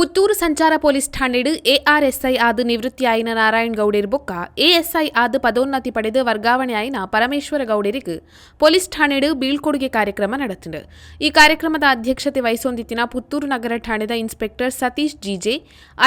ಪುತ್ತೂರು ಸಂಚಾರ ಪೊಲೀಸ್ ಠಾಣೆಡು ಎಆರ್ಎಸ್ಐ ನಿವೃತ್ತಿ ನಿವೃತ್ತಿಯಾಯಿನ ನಾರಾಯಣ್ ಗೌಡೇರ್ ಬೊಕ್ಕ ಎಎಸ್ಐ ಆದ ಪದೋನ್ನತಿ ಪಡೆದು ವರ್ಗಾವಣೆಯಾಯಿನ ಪರಮೇಶ್ವರ ಗೌಡರಿಗೆ ಪೊಲೀಸ್ ಠಾಣೆಡು ಬೀಳ್ಕೊಡುಗೆ ಕಾರ್ಯಕ್ರಮ ನಡೆತಿದೆ ಈ ಕಾರ್ಯಕ್ರಮದ ಅಧ್ಯಕ್ಷತೆ ವಹಿಸೊಂದಿತ್ತಿನ ಪುತ್ತೂರು ನಗರ ಠಾಣೆದ ಇನ್ಸ್ಪೆಕ್ಟರ್ ಸತೀಶ್ ಜಿಜೆ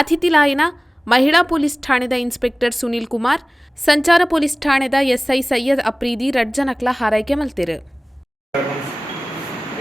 ಅತಿಥಿಲಾಯಿನ ಮಹಿಳಾ ಪೊಲೀಸ್ ಠಾಣೆದ ಇನ್ಸ್ಪೆಕ್ಟರ್ ಸುನೀಲ್ ಕುಮಾರ್, ಸಂಚಾರ ಪೊಲೀಸ್ ಠಾಣೆದ ಎಸ್ಐ ಸೈಯದ್ ಅಪ್ರೀದಿ, ರಡ್ಜನಕ್ಲ ಹಾರೈಕೆ ಮಲ್ತಿರು.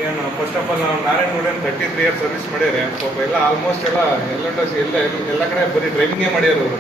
ಏನು ಫಸ್ಟ್ ಆಫ್ ಆಲ್ ನಾವು Narayana Gowda thirty three year service ಮಾಡ್ಯಾರೆ ಪಾಪ ಎಲ್ಲ ಆಲ್ಮೋಸ್ಟ್ ಎಲ್ಲ ಎಲ್ಲ ಎಲ್ಲ ಎಲ್ಲ ಕಡೆ ಬರೀ ಡ್ರೈವಿಂಗೇ ಮಾಡ್ಯಾರ ಅವರು.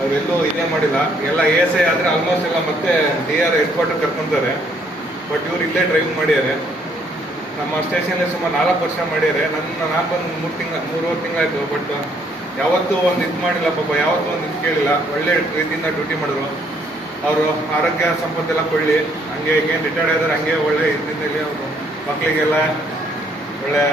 ಅವರೆಲ್ಲೂ ಇದೇ ಮಾಡಿಲ್ಲ. ಎಲ್ಲ ಎ ಎಸ್ ಐ ಆದರೆ ಆಲ್ಮೋಸ್ಟ್ ಎಲ್ಲ ಮತ್ತೆ ಡಿ ಆರ್ ಹೆಡ್ ಕ್ವಾರ್ಟರ್ ಕರ್ಕೊಂತಾರೆ. ಬಟ್ ಇವ್ರು ಇಲ್ಲೇ ಡ್ರೈವಿಂಗ್ ಮಾಡ್ಯಾರೆ ನಮ್ಮ ಸ್ಟೇಷನಲ್ಲಿ ಸುಮಾರು ನಾಲ್ಕು ವರ್ಷ ಮಾಡ್ಯಾರೆ ನನ್ನ ನಾನು ಬಂದು ಮೂರು ತಿಂಗಳ ಮೂರುವರೆ ತಿಂಗಳಾಯ್ತು. ಬಟ್ ಯಾವತ್ತೂ ಒಂದು ಇದು ಮಾಡಿಲ್ಲ ಪಾಪ. ಯಾವತ್ತೂ ಒಂದು ಇದು ಕೇಳಿಲ್ಲ. ಒಳ್ಳೆ ರೀತಿಯಿಂದ ಡ್ಯೂಟಿ ಮಾಡಿದ್ರು. ಅವರು ಆರೋಗ್ಯ ಸಂಪತ್ತೆಲ್ಲ ಕೊಳ್ಳಿ. ಹಂಗೆ ಏನು ರಿಟೈರ್ಡ್ ಆದರೆ ಹಂಗೆ ಒಳ್ಳೆ ಇದರಲ್ಲಿ ಅವರು ಮಕ್ಕಳಿಗೆಲ್ಲ ಒಳ್ಳೆ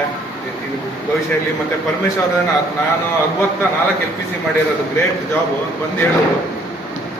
ಭವಿಷ್ಯದಲ್ಲಿ ಇದು ಭವಿಷ್ಯ ಇರಲಿ ಮತ್ತು ಪರಮೇಶ್ವರ್ ನಾನು ಅರವತ್ತ ನಾಲ್ಕು ಎಲ್ ಪಿ ಸಿ ಮಾಡಿರೋದು ಗ್ರೇಟ್ ಜಾಬು ಬಂದು ಹೇಳಿದ್ರು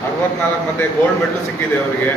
ಅರವತ್ನಾಲ್ಕು ಮತ್ತೆ ಗೋಲ್ಡ್ ಮೆಡಲ್ ಸಿಕ್ಕಿದೆ ಅವರಿಗೆ.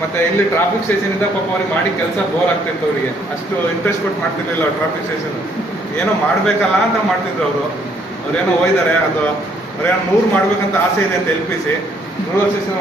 ಮತ್ತೆ ಇಲ್ಲಿ ಟ್ರಾಫಿಕ್ ಸ್ಟೇಷನ್ ಇಂದ ಪಾಪ ಅವ್ರಿಗೆ ಮಾಡಿ ಕೆಲಸ ಬೋರ್ ಆಗ್ತಿತ್ತು ಅವರಿಗೆ. ಅಷ್ಟು ಇಂಟ್ರೆಸ್ಟ್ ಕೊಟ್ಟು ಮಾಡ್ತಿರ್ಲಿಲ್ಲ ಟ್ರಾಫಿಕ್ ಸ್ಟೇಷನ್ ಏನೋ ಮಾಡ್ಬೇಕಲ್ಲ ಅಂತ ಮಾಡ್ತಿದ್ರು ಅವರು. ಅವ್ರೇನೋ ಹೋಯ್ದಾರೆ ಅದು ಅವ್ರೇನೋ ನೂರು ಮಾಡ್ಬೇಕಂತ ಆಸೆ ಇದೆ ಅಂತ ಎಲ್ ಪಿ ಸಿ. ನೂರು ಸ್ಟೇಷನ್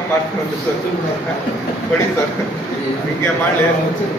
ಸರ್. ಬಡಿ ಸರ್. ಹಿಂಗೆ ಮಾಡಲಿ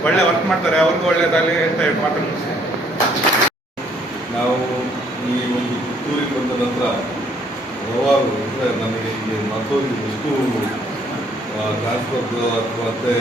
ಒಳ್ಳೆ ವರ್ಕ್ ಮಾಡ್ತಾರೆ, ಅವ್ರಿಗೂ ಒಳ್ಳೇದಾಗಲಿ ಅಂತ ಹೇಳಿ ಮಾತು ನಾವು ಈ ಒಂದು ಪುತ್ತೂರಿಗೆ ಬಂದ ನಂತರ ಹಲವಾರು ಅಂದರೆ ನಮಗೆ ಈ ಮತ್ತೊಂದು ಎಷ್ಟು ಟ್ರಾನ್ಸ್ಫರ್ ಅಥವಾ ಮತ್ತೆ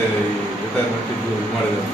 ರಿಟೈರ್ಮೆಂಟ್ ಇದು ಮಾಡಿದೆ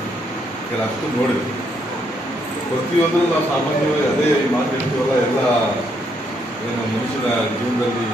ಕೆಲ ಅಷ್ಟು ನೋಡಿದೆ ಪ್ರತಿಯೊಂದು ನಾವು ಸಾಮಾನ್ಯವಾಗಿ ಅದೇ ಮಾತು ಹೇಳ್ತೀವಲ್ಲ, ಎಲ್ಲ ಏನು ಮನುಷ್ಯನ ಜೀವನದಲ್ಲಿ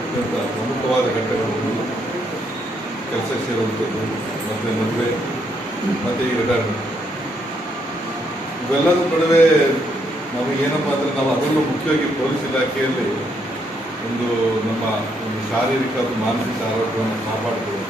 ಅತ್ಯಂತ ಪ್ರಮುಖವಾದ ಘಟ್ಟಗಳು ಕೆಲಸ ಸೇರುವಂಥದ್ದು ಮತ್ತು ಮದುವೆ ಮತ್ತು ಈ ರಿಟೈರ್ಮೆಂಟ್ ಇವೆಲ್ಲದರ ನಡುವೆ ನಮಗೇನಪ್ಪ ಅಂದರೆ ನಾವು ಅದರಲ್ಲೂ ಮುಖ್ಯವಾಗಿ ಪೊಲೀಸ್ ಇಲಾಖೆಯಲ್ಲಿ ಒಂದು ನಮ್ಮ ಒಂದು ಶಾರೀರಿಕ ಮತ್ತು ಮಾನಸಿಕ ಆರೋಗ್ಯವನ್ನು ಕಾಪಾಡ್ಕೊಳ್ಳೋದು.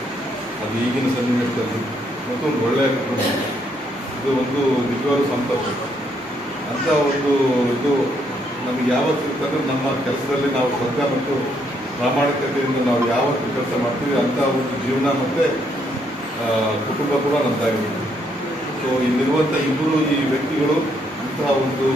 ಅದು ಈಗಿನ ಸನ್ನಿವೇಶದಲ್ಲಿ ಮತ್ತು ಒಂದು ಒಳ್ಳೆಯ ಕುಟುಂಬ ಇದು ಒಂದು ನಿಜವಾದ ಸಂಪರ್ಕ ಅಂತ ಒಂದು ಇದು ನಮಗೆ ಯಾವತ್ತು ಇರ್ತಂದ್ರೆ ನಮ್ಮ ಕೆಲಸದಲ್ಲಿ ನಾವು ಸರ್ಕಾರ ಮತ್ತು ಪ್ರಾಮಾಣಿಕತೆಯಿಂದ ನಾವು ಯಾವತ್ತು ಕೆಲಸ ಮಾಡ್ತೀವಿ ಅಂತ ಒಂದು ಜೀವನ ಮತ್ತು ಕುಟುಂಬ ಕೂಡ ನಮ್ಮದಾಗಿದೆ ಸೊ ಇಲ್ಲಿರುವಂಥ ಇಬ್ಬರು ಈ ವ್ಯಕ್ತಿಗಳು ಇಂತಹ ಒಂದು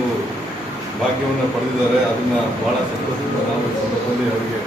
ಭಾಗ್ಯವನ್ನು ಪಡೆದಿದ್ದಾರೆ. ಅದನ್ನು ಭಾಳ ಸಂತೋಷದಿಂದ ನಾವು ಸಂದರ್ಭದಲ್ಲಿ ಅವರಿಗೆ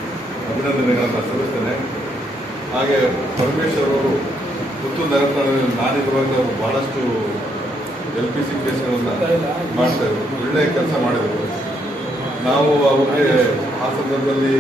ಅಭಿನಂದನೆಗಳನ್ನು ಸಲ್ಲಿಸ್ತೇನೆ. ಹಾಗೆ ಪರಮೇಶ್ವರ್ ಅವರು ಪುತ್ತೂರು ನಗರದಲ್ಲಿ ನಾನಿರುವಾಗ ಅವರು ಭಾಳಷ್ಟು ಎಲ್ ಪಿ ಸಿ ಕೇಸ್ಗಳನ್ನು ಮಾಡ್ತಾ ಇದ್ರು. ಒಳ್ಳೆಯ ಕೆಲಸ ಮಾಡಿದರು. ನಾವು ಅವ್ರಿಗೆ ಆ ಸಂದರ್ಭದಲ್ಲಿ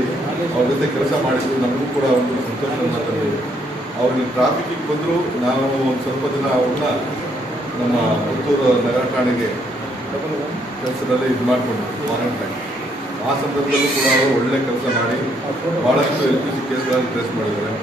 ಅವ್ರ ಜೊತೆ ಕೆಲಸ ಮಾಡಿದ್ರು ನಮಗೂ ಕೂಡ ಒಂದು ಸಂತೋಷದ ಮಾತಲ್ಲಿ. ಅವ್ರಿಗೆ ಟ್ರಾಫಿಕ್ಕಿಗೆ ಬಂದರೂ ನಾವು ಒಂದು ಸ್ವಲ್ಪ ದಿನ ಅವ್ರನ್ನ ನಮ್ಮ ಪುತ್ತೂರು ನಗರ ಠಾಣೆಗೆ ಕೆಲಸದಲ್ಲಿ ಇದು ಮಾಡಿಕೊಂಡ್ರು ಕ್ವಾರಂಟೈನ್ ಆ ಸಂದರ್ಭದಲ್ಲೂ ಕೂಡ ಅವರು ಒಳ್ಳೆ ಕೆಲಸ ಮಾಡಿ ಭಾಳಷ್ಟು ಎಲ್ ಪಿ ಸಿ ಕೇಸ್ಗಳನ್ನು ಟ್ರೇಸ್ ಮಾಡಿದ್ದಾರೆ.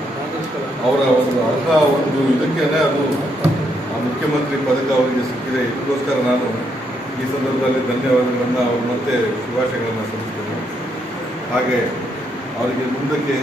ಅವರ ಒಂದು ಅರ್ಹ ಒಂದು ಇದಕ್ಕೇನೆ ಅದು ಆ ಮುಖ್ಯಮಂತ್ರಿ ಪದಕ ಅವರಿಗೆ ಸಿಕ್ಕಿದೆ. ಇದಕ್ಕೋಸ್ಕರ ನಾನು ಈ ಸಂದರ್ಭದಲ್ಲಿ ಧನ್ಯವಾದಗಳನ್ನು ಅವರು ಮತ್ತೆ ಶುಭಾಶಯಗಳನ್ನು ಸಲ್ಲಿಸ್ತೇನೆ. ಹಾಗೆ ಅವರಿಗೆ ಮುಂದಕ್ಕೆ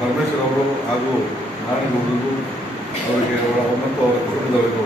ಪರಮೇಶ್ವರ್ ಅವರು ಹಾಗೂ ನಾರಾಯಣಗೌಡರಿಗೂ ಅವರಿಗೆ ಅವರ ಮತ್ತು ಅವರ ಕುಟುಂಬದವರಿಗೂ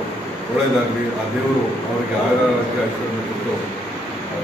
ಒಳ್ಳೆಯದಾಗಲಿ, ಆ ದೇವರು ಅವರಿಗೆ ಆರೋಗ್ಯ ಐಶ್ವರ್ಯ ಕೊಟ್ಟು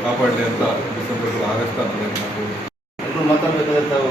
ಕಾಪಾಡಲಿ ಅಂತ ಈ ಸಂದರ್ಭದಲ್ಲಿ ಆಗಸ್ಟ್ ಎಲ್ಲರೂ ಮಾತಾಡಬೇಕಾದ್ರೆ ತಾವು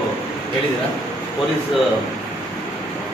ಪೊಲೀಸ್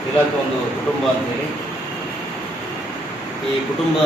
ಇಲಾಖೆ ಒಂದು ಕುಟುಂಬ ಅಂತೇಳಿ ಈ ಕುಟುಂಬ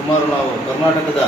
ಸುಮಾರು ನಾವು ಕರ್ನಾಟಕದ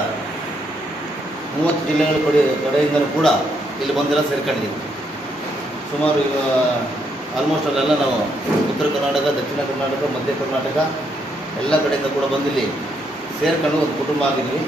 ಮೂವತ್ತು ಜಿಲ್ಲೆಗಳ ಕಡೆ ಕಡೆಯಿಂದಲೂ ಕೂಡ ಇಲ್ಲಿ ಬಂದೆಲ್ಲ ಸೇರ್ಕೊಂಡಿದ್ದೀವಿ. ಸುಮಾರು ಈಗ ಆಲ್ಮೋಸ್ಟ್ ಅಲ್ಲೆಲ್ಲ ನಾವು ಉತ್ತರ ಕರ್ನಾಟಕ, ದಕ್ಷಿಣ ಕರ್ನಾಟಕ, ಮಧ್ಯ ಕರ್ನಾಟಕ ಎಲ್ಲ ಕಡೆಯಿಂದ ಕೂಡ ಬಂದಿಲ್ಲಿ ಸೇರ್ಕೊಂಡು ಒಂದು ಕುಟುಂಬ ಆಗಿದ್ವಿ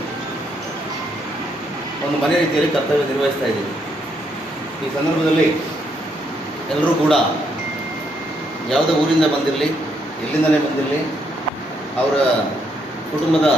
ಒಂದು ಮನೆ ರೀತಿಯಲ್ಲಿ ಕರ್ತವ್ಯ ನಿರ್ವಹಿಸ್ತಾ ಇದ್ದೀವಿ. ಈ ಸಂದರ್ಭದಲ್ಲಿ ಎಲ್ಲರೂ ಕೂಡ ಯಾವುದೇ ಊರಿಂದ ಬಂದಿರಲಿ ಎಲ್ಲಿಂದಲೇ ಬಂದಿರಲಿ, ಅವರ ಕುಟುಂಬದ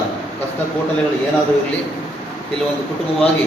ಕಷ್ಟ ಕೋಟಲೆಗಳು ಏನಾದರೂ ಇರಲಿ, ಇಲ್ಲಿ ಒಂದು ಕುಟುಂಬವಾಗಿ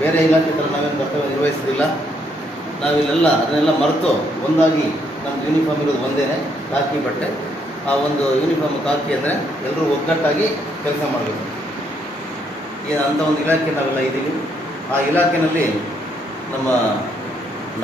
ಬೇರೆ ಇಲಾಖೆ ಥರ ನಾವೇನು ಕರ್ತವ್ಯ ನಿರ್ವಹಿಸೋದಿಲ್ಲ ನಾವಿಲ್ಲೆಲ್ಲ ಅದನ್ನೆಲ್ಲ ಮರೆತು ಒಂದಾಗಿ ನಮ್ಮ ಯೂನಿಫಾರ್ಮ್ ಇರೋದು ಒಂದೇ ಕಾಕಿ ಬಟ್ಟೆ. ಆ ಒಂದು ಯೂನಿಫಾರ್ಮ್ ಕಾಕಿ ಅಂದರೆ ಎಲ್ಲರೂ ಒಗ್ಗಟ್ಟಾಗಿ ಕೆಲಸ ಮಾಡಬೇಕು. ಏನು ಅಂಥ ಒಂದು ಇಲಾಖೆ ನಾವೆಲ್ಲ ಇದ್ದೀವಿ. ಆ ಇಲಾಖೆಯಲ್ಲಿ ನಮ್ಮ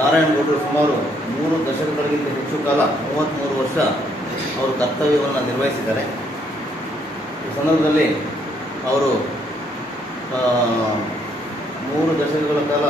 ನಾರಾಯಣಗೌಡರು ಸುಮಾರು ಮೂರು ದಶಕಗಳಿಗಿಂತ ಹೆಚ್ಚು ಕಾಲ ಮೂವತ್ತ್ಮೂರು ವರ್ಷ ಅವರು ಕರ್ತವ್ಯವನ್ನು ನಿರ್ವಹಿಸಿದ್ದಾರೆ. ಸಂದರ್ಭದಲ್ಲಿ ಅವರು ಮೂರು ದಶಕಗಳ ಕಾಲ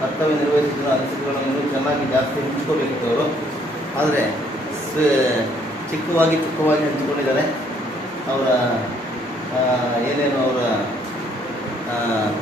ಕರ್ತವ್ಯ ನಿರ್ವಹಿಸಿದ ಅನಿಸಿಕೆಗಳನ್ನು ಚೆನ್ನಾಗಿ ಜಾಸ್ತಿ ಹಂಚ್ಕೋಬೇಕಿತ್ತು ಅವರು. ಆದರೆ ಚಿಕ್ಕವಾಗಿ ಚಿಕ್ಕವಾಗಿ ಹಂಚಿಕೊಂಡಿದ್ದಾರೆ. ಅವರ ಏನೇನು ಅವರ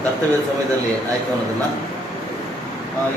ಕರ್ತವ್ಯದ ಸಮಯದಲ್ಲಿ ಆಯಿತು ಅನ್ನೋದನ್ನು.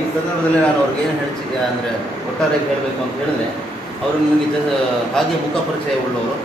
ಈ ಸಂದರ್ಭದಲ್ಲಿ ನಾನು ಅವ್ರಿಗೆ ಏನು ಹೇಳ್ತೀನಿ ಅಂದರೆ ಒಟ್ಟಾರೆ ಹೇಳಬೇಕು ಅಂತ ಹೇಳಿದ್ರೆ, ಅವರು ನನಗೆ ಹಾಗೆ ಮುಖ ಪರಿಚಯ ಉಳ್ಳವರು.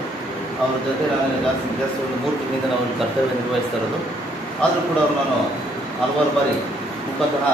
ಅವ್ರ ಜೊತೆ ನಾನು ಜಾಸ್ತಿ ಜಾಸ್ತಿ ಒಂದು ಮೂರು ತಿಂಗಳಿಂದ ನಾವು ಕರ್ತವ್ಯ ನಿರ್ವಹಿಸ್ತಾ ಇರೋದು. ಆದರೂ ಕೂಡ ಅವರು ನಾನು ಹಲವಾರು ಬಾರಿ ಮುಖತಃ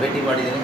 ಭೇಟಿ ಮಾಡಿದ್ದೀನಿ.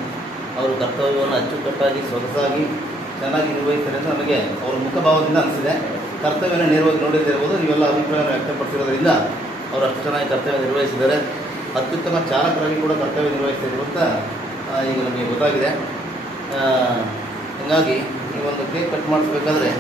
ಅವರು ಕರ್ತವ್ಯವನ್ನು ಅಚ್ಚುಕಟ್ಟಾಗಿ, ಸೊಗಸಾಗಿ, ಚೆನ್ನಾಗಿ ನಿರ್ವಹಿಸ್ತಾರೆ ಅಂತ ನಮಗೆ ಅವ್ರ ಮುಖಭಾವದಿಂದ ಅನಿಸಿದೆ. ಕರ್ತವ್ಯನ ನೇರವಾಗಿ ನೋಡಿದಿರ್ಬೋದು ನೀವೆಲ್ಲ ಅಭಿಪ್ರಾಯ ವ್ಯಕ್ತಪಡಿಸಿರೋದ್ರಿಂದ ಅವರು ಅಷ್ಟು ಚೆನ್ನಾಗಿ ಕರ್ತವ್ಯ ನಿರ್ವಹಿಸಿದ್ದಾರೆ. ಅತ್ಯುತ್ತಮ ಚಾಲಕರಾಗಿ ಕೂಡ ಕರ್ತವ್ಯ ನಿರ್ವಹಿಸ್ತಿದ್ರು ಅಂತ ಈಗ ನಮಗೆ ಗೊತ್ತಾಗಿದೆ. ಹೀಗಾಗಿ ಈ ಒಂದು ಕೇಕ್ ಕಟ್ ಮಾಡಿಸ್ಬೇಕಾದ್ರೆ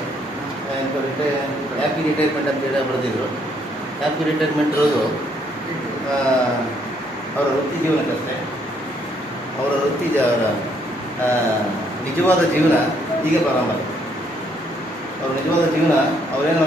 ಹ್ಯಾಪಿ ರಿಟೈರ್ಮೆಂಟ್ ಅಂತ ಹೇಳಿ ಬರೆದಿದ್ರು. ಹ್ಯಾಪಿ ರಿಟೈರ್ಮೆಂಟ್ ಇರೋದು ಅವರ ವೃತ್ತಿ ಜೀವನಕ್ಕಷ್ಟೇ. ಅವರ ವೃತ್ತಿ ಅವರ ನಿಜವಾದ ಜೀವನ ಈಗ ಪ್ರಾರಂಭ ಆಗಿದೆ ಅವ್ರ ನಿಜವಾದ ಜೀವನ, ಅವರೇನು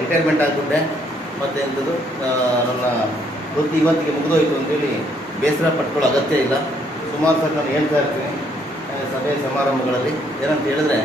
ರಿಟೈರ್ಮೆಂಟ್ ಆಗಿಬಿಟ್ಟೆ ಮತ್ತು ಎಂಥದ್ದು ನನ್ನ ವೃತ್ತಿ ಇವತ್ತಿಗೆ ಮುಗಿದೋಯ್ತು ಅಂತೇಳಿ ಬೇಸರ ಪಟ್ಕೊಳ್ಳೋ ಅಗತ್ಯ ಇಲ್ಲ. ಸುಮಾರು ಸರ್ ನಾನು ಹೇಳ್ತಾ ಇರ್ತೀನಿ ಸಭೆ ಸಮಾರಂಭಗಳಲ್ಲಿ ಏನಂತ ಹೇಳಿದ್ರೆ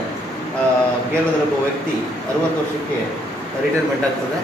ಕೇರಳದಲ್ಲಿ ಒಬ್ಬ ವ್ಯಕ್ತಿ ಅರುವತ್ತು ವರ್ಷಕ್ಕೆ ರಿಟೈರ್ಮೆಂಟ್ ಆಗ್ತದೆ.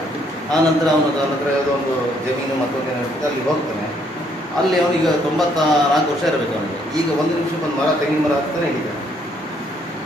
ಆ ನಂತರ ಅವನು ಅದರ ಹತ್ರ ಯಾವುದೋ ಒಂದು ಜಮೀನು ಮತ್ತೊಂದು ಏನು ಇರ್ತದೆ ಅಲ್ಲಿ ಹೋಗ್ತಾನೆ. ಅಲ್ಲಿ ಅವನು ತೊಂಬತ್ತ ನಾಲ್ಕು ವರ್ಷ ಇರಬೇಕು ಅವನಿಗೆ. ಈಗ ಒಂದು ನಿಮಿಷಕ್ಕೆ ಒಂದು ಮರ, ತೆಂಗಿನ ಮರ ಹತ್ತಾನೆ ಹಿಡಿತಾನೆ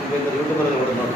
ಈಗ ಯೂಟ್ಯೂಬಲ್ಲಿ ನೋಡಿ. ನೋಡಿ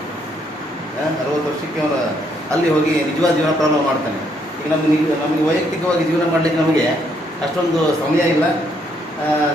ಅರವತ್ತು ವರ್ಷಕ್ಕೆ ಅವನು ಅಲ್ಲಿ ಹೋಗಿ ನಿಜವಾದ ಜೀವನ ಪ್ರಾರಂಭ ಮಾಡ್ತಾನೆ. ಈಗ ನಮ್ಗೆ ನಮಗೆ ವೈಯಕ್ತಿಕವಾಗಿ ಜೀವನ ಮಾಡಲಿಕ್ಕೆ ನಮಗೆ ಅಷ್ಟೊಂದು ಸಮಯ ಇಲ್ಲ.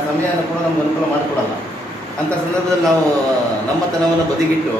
ಸಮಯನ ಕೂಡ ನಮ್ಗೆ ಅನುಕೂಲ ಮಾಡಿಕೊಡಲ್ಲ. ಅಂಥ ಸಂದರ್ಭದಲ್ಲಿ ನಾವು ನಮ್ಮತನವನ್ನು ಬದಿಗಿಟ್ಟು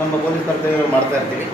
ನಮ್ಮ ಪೊಲೀಸ್ ಕರ್ತವ್ಯ ಮಾಡ್ತಾ ಇರ್ತೀವಿ.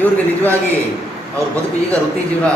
ಇವ್ರಿಗೆ ನಿಜವಾಗಿ ಅವ್ರ ಬದುಕು ಈಗ ವೃತ್ತಿ ಜೀವನ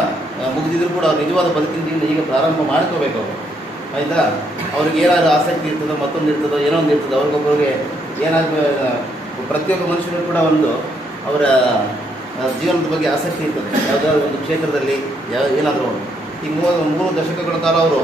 ಮುಗಿದಿದ್ರು ಕೂಡ ಅವ್ರು ನಿಜವಾದ ಬದುಕಿನ ಜೀವನ ಈಗ ಪ್ರಾರಂಭ ಮಾಡ್ಕೋಬೇಕು ಅವರು. ಆಯಿತಾ? ಅವ್ರಿಗೆ ಏನಾದ್ರು ಆಸಕ್ತಿ ಇರ್ತದೋ, ಮತ್ತೊಂದು ಇರ್ತದೋ ಏನೋ ಒಂದು ಇರ್ತದೆ, ಅವ್ರಿಗೊಬ್ಬರಿಗೆ ಏನಾದರೂ ಪ್ರತಿಯೊಬ್ಬ ಮನುಷ್ಯರು ಕೂಡ ಒಂದು ಅವರ ಜೀವನದ ಬಗ್ಗೆ ಆಸಕ್ತಿ ಇರ್ತದೆ. ಯಾವುದಾದ್ರು ಒಂದು ಕ್ಷೇತ್ರದಲ್ಲಿ ಯಾವ ಏನಾದರೂ ಈ ಮೂರು ಮೂರು ದಶಕಗಳ ಕಾಲ ಅವರು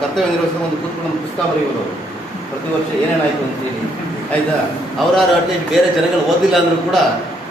ಕರ್ತವ್ಯ ನಿರ್ವಹಿಸಿದ ಒಂದು ಕೂತ್ಕೊಂಡು ಒಂದು ಪುಸ್ತಕ ಬರೆಯುವುದು ಪ್ರತಿ ವರ್ಷ ಏನೇನಾಯಿತು ಅಂತೇಳಿ ಆಯಿತಾ? ಅವರಾರು ಅಟ್ಲೀಸ್ಟ್ ಬೇರೆ ಜನಗಳು ಓದಿಲ್ಲ ಅಂದರೂ ಕೂಡ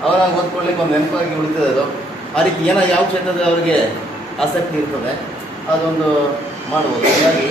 ಅವರಾಗಿ ಓದ್ಕೊಳ್ಳಿಕ್ಕೆ ಒಂದು ನೆನಪಾಗಿ ಉಳಿತದೆ ಆ ರೀತಿ ಏನೋ ಯಾವ ಕ್ಷೇತ್ರದಲ್ಲಿ ಅವರಿಗೆ ಆಸಕ್ತಿ ಇರ್ತದೆ, ಅದೊಂದು ಮಾಡ್ಬೋದು. ಹಾಗಾಗಿ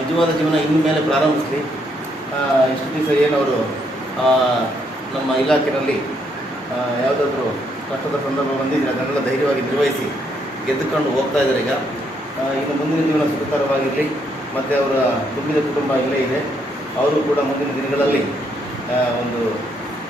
ನಿಜವಾದ ಜೀವನ ಇನ್ನು ಮೇಲೆ ಪ್ರಾರಂಭಿಸಲಿ. ಇಷ್ಟು ದಿವಸ ಏನವರು ನಮ್ಮ ಇಲಾಖೆಯಲ್ಲಿ ಯಾವುದಾದ್ರೂ ಕಷ್ಟದ ಸಂದರ್ಭ ಬಂದಿದ್ದರೆ ಅದನ್ನೆಲ್ಲ ಧೈರ್ಯವಾಗಿ ನಿರ್ವಹಿಸಿ ಗೆದ್ದುಕೊಂಡು ಹೋಗ್ತಾ ಇದ್ದಾರೆ ಈಗ. ಇನ್ನು ಮುಂದಿನ ಜೀವನ ಸುಖಕರವಾಗಿರಲಿ. ಮತ್ತು ಅವರ ತುಂಬಿದ ಕುಟುಂಬ ಇಲ್ಲೇ ಇದೆ. ಅವರು ಕೂಡ ಮುಂದಿನ ದಿನಗಳಲ್ಲಿ ಒಂದು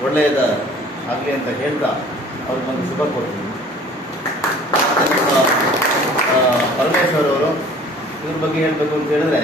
ಒಳ್ಳೆಯದ ಆಗಲಿ ಅಂತ ಹೇಳ್ತಾ ಅವ್ರಿಗೆ ಒಂದು ಶುಭ ಕೊಡ್ತೀನಿ ಪರಮೇಶ್ವರ್ ಅವರು ಇವ್ರ ಬಗ್ಗೆ ಹೇಳಬೇಕು ಅಂತ ಹೇಳಿದ್ರೆ,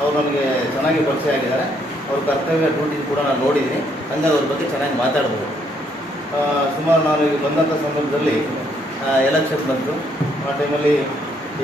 ಅವ್ರು ನನಗೆ ಚೆನ್ನಾಗಿ ಪರಿಚಯ ಆಗಿದ್ದಾರೆ. ಅವ್ರ ಕರ್ತವ್ಯ ಡ್ಯೂಟಿ ಕೂಡ ನಾನು ನೋಡಿದ್ದೀನಿ. ಹಂಗಾಗಿ ಅವ್ರ ಬಗ್ಗೆ ಚೆನ್ನಾಗಿ ಮಾತಾಡ್ಬೋದು. ಸುಮಾರು ನಾನು ಈಗ ಬಂದಂಥ ಸಂದರ್ಭದಲ್ಲಿ ಎಲೆಕ್ಷನ್ ಬಂತು. ಆ ಟೈಮಲ್ಲಿ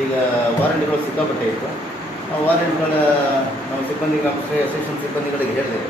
ಈಗ ವಾರಂಟಿಗಳು ಸಿಕ್ಕಾಪಟ್ಟೆ ಇತ್ತು. ಆ ವಾರಂಟಿಗಳ ನಾವು ಸಿಬ್ಬಂದಿಗೆ ನಮ್ಮ ಅಸಿಸ್ಟೆಂಟ್ ಸಿಬ್ಬಂದಿಗಳಿಗೆ ಹೇಳಿದೆ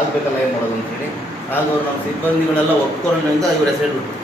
ಆಗಬೇಕಲ್ಲ ಏನು ಮಾಡೋದು ಅಂತೇಳಿ ಆಗ ಅವ್ರು ನಮ್ಮ ಸಿಬ್ಬಂದಿಗಳೆಲ್ಲ ಒಪ್ಕೊಳ್ಳೋದ್ರಿಂದ ಇವ್ರ ಹೆಸರು ಹೇಳ್ಬಿಟ್ರು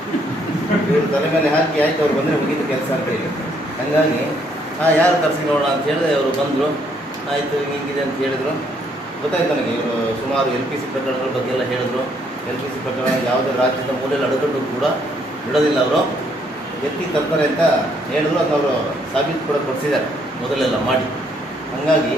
ಇವ್ರ ತಲೆ ಮೇಲೆ ಹಾಕಿ ಆಯ್ತು, ಅವ್ರು ಬಂದರೆ ಮುಗಿದ ಕೆಲಸ ಅಂತ ಹೇಳಿ. ಹಂಗಾಗಿ ಹಾಂ ಯಾರು ಕರ್ಸಿ ನೋಡೋಣ ಅಂತ ಹೇಳಿದ್ರೆ ಅವರು ಬಂದರು. ಆಯಿತು, ಹಿಂಗಿದೆ ಅಂತ ಹೇಳಿದರು. ಗೊತ್ತಾಯ್ತು ನನಗೆ, ಇವರು ಸುಮಾರು ಎಲ್ ಪಿ ಸಿ ಪ್ರಕರಣಗಳ ಬಗ್ಗೆ ಎಲ್ಲ ಹೇಳಿದ್ರು. ಎಲ್ ಪಿ ಸಿ ಪ್ರಕರಣ ಯಾವುದೇ ರಾಜ್ಯದ ಮೂಲೆಯಲ್ಲಿ ಅಡಗಟ್ಟು ಕೂಡ ಬಿಡೋದಿಲ್ಲ ಅವರು. ಎತ್ತಿ ತರ್ತಾರೆ ಅಂತ ಹೇಳಿದ್ರು, ಅದನ್ನ ಅವರು ಸಾಬೀತು ಕೂಡ ಕೊಡಿಸಿದ್ದಾರೆ. ಮೊದಲೆಲ್ಲ ಮಾಡಿ. ಹಾಗಾಗಿ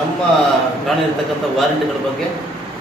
ನಮ್ಮ ಪ್ರಾಣಿ ಇರ್ತಕ್ಕಂಥ ವಾರಂಟಿಗಳ ಬಗ್ಗೆ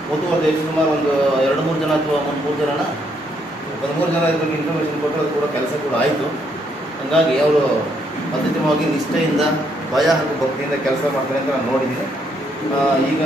ಮುತುವರ್ಜಿ ಸುಮಾರು ಒಂದು ಎರಡು ಮೂರು ಜನ ಅಥವಾ ಒಂದು ಮೂರು ಜನನ ಒಂದು ಜನ ಇದ್ರ ಬಗ್ಗೆ ಇನ್ಫಾರ್ಮೇಷನ್ ಕೊಟ್ಟರೆ ಅದು ಕೂಡ ಕೆಲಸ ಕೂಡ ಆಯಿತು. ಹಾಗಾಗಿ ಅವರು ಅತ್ಯುತ್ತಮವಾಗಿ ನಿಷ್ಠೆಯಿಂದ, ಭಯ ಹಾಗೂ ಭಕ್ತಿಯಿಂದ ಕೆಲಸ ಮಾಡ್ತಾರೆ ಅಂತ ನಾನು ನೋಡಿದ್ದೀನಿ. ಈಗ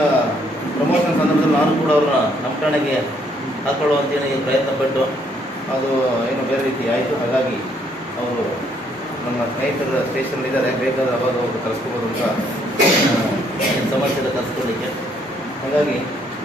ಪ್ರಮೋಷನ್ ಸಂದರ್ಭದಲ್ಲಿ ನಾನು ಕೂಡ ಅವ್ರನ್ನ ನಮ್ಮ ಠಾಣೆಗೆ ಹಾಕೊಳ್ಳುವಂತೇಳಿ ಪ್ರಯತ್ನ ಪಟ್ಟು ಅದು ಏನು ಬೇರೆ ರೀತಿ ಆಯಿತು. ಹಾಗಾಗಿ ಅವರು ನಮ್ಮ ಸ್ನೇಹಿತರ ಸ್ಟೇಷನ್ ಇದ್ದಾರೆ ಬೇಕಾದ್ರೆ ಅವಾಗ ಅವರು ಕಲಿಸ್ಕೋಬೋದು ಅಂತ ಸಮಸ್ಯೆ ಕಲಿಸ್ಕೊಳ್ಳಿಕ್ಕೆ ಹಾಗಾಗಿ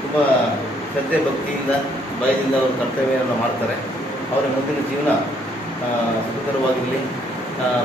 ತುಂಬ ಶ್ರದ್ಧೆ, ಭಕ್ತಿಯಿಂದ, ಭಯದಿಂದ ಅವರು ಕರ್ತವ್ಯವನ್ನು ಮಾಡ್ತಾರೆ. ಅವರ ಮುಂದಿನ ಜೀವನ ಸುಖಕರವಾಗಿರಲಿ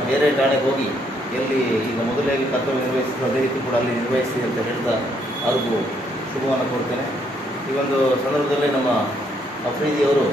ಬೇರೆ ಠಾಣೆಗೆ ಹೋಗಿ ಎಲ್ಲಿ ಈಗ ಮೊದಲೇ ಕರ್ತವ್ಯ ನಿರ್ವಹಿಸಿದ್ರು, ಅದೇ ರೀತಿ ಕೂಡ ಅಲ್ಲಿ ನಿರ್ವಹಿಸಿ ಅಂತ ಹೇಳ್ತಾ ಅವ್ರಿಗೂ ಶುಭವನ್ನು ಕೊಡ್ತೇನೆ ಈ ಒಂದು ಸಂದರ್ಭದಲ್ಲಿ ನಮ್ಮ ಅಫ್ರೀದಿಯವರು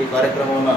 ಈ ಕಾರ್ಯಕ್ರಮವನ್ನು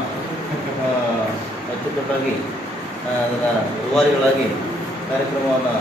ಅಚ್ಚುಕಟ್ಟಾಗಿ ಆ, ಅದರ ರೂವಾರಿಗಳಾಗಿ ಕಾರ್ಯಕ್ರಮವನ್ನು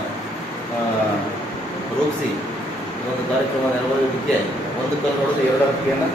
ರೂಪಿಸಿ ಈ ಒಂದು ಕಾರ್ಯಕ್ರಮ ನೆರವೇರಿಸಲಿಕ್ಕೆ ಒಂದು ಕಲ್ಲು ಹೊಡೆದು ಎರಡು ಅಕ್ಕಿಯನ್ನು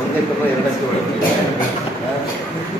ಒಂದೇ ಕಲ್ಲು ಎರಡು ಅಕ್ಕಿ ಹೊಡೆದು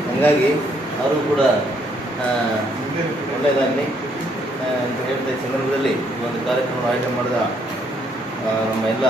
ಹಾಗಾಗಿ ಅವರು ಕೂಡ ಒಳ್ಳೆಯದಾಗಲಿ. ಅಂತ ಹೇಳ್ತಾ ಸಂದರ್ಭದಲ್ಲಿ ಈ ಒಂದು ಕಾರ್ಯಕ್ರಮ ಆಯೋಜನೆ ಮಾಡಿದ ನಮ್ಮ ಎಲ್ಲ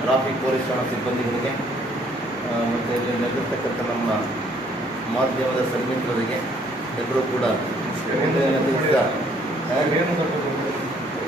ಟ್ರಾಫಿಕ್ ಪೊಲೀಸ್ ಠಾಣಾ ಸಿಬ್ಬಂದಿಗಳಿಗೆ ಮತ್ತು ಇಲ್ಲಿ ನೆರೆದಿರ್ತಕ್ಕಂಥ ನಮ್ಮ ಮಾಧ್ಯಮದ ಸನ್ಮಿತ್ರರಿಗೆ ಎಲ್ಲರೂ ಕೂಡ.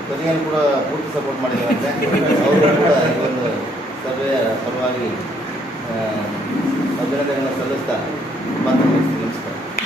ಕೊನೆಯಲ್ಲಿ ಕೂಡ ಪೂರ್ತಿ ಸಪೋರ್ಟ್ ಮಾಡಿದ್ದಾರಂತೆ ಅವರು ಕೂಡ ಈ ಒಂದು ಸಭೆಯ ಪರವಾಗಿ ಅಭಿನಂದನೆಗಳನ್ನು ಸಲ್ಲಿಸ್ತಾ ಮಾತನಾಡಿಸ್ತೀನಿ